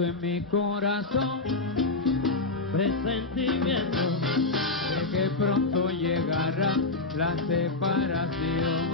En mi corazón presentimiento de que pronto llegará la separación.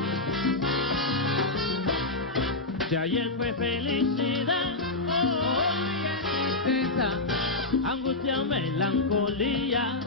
Si ayer fue felicidad, hoy es tristeza, angustia, melancolía,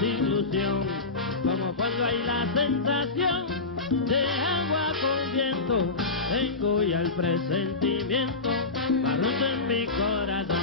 desilusión, como cuando hay la sensación de agua con viento, tengo ya el presentimiento تن می گره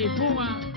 你不吗？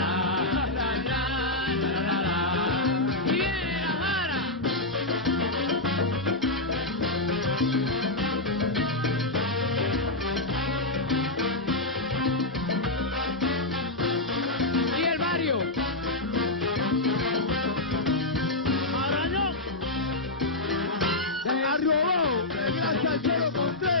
Cachaceiro Contreras.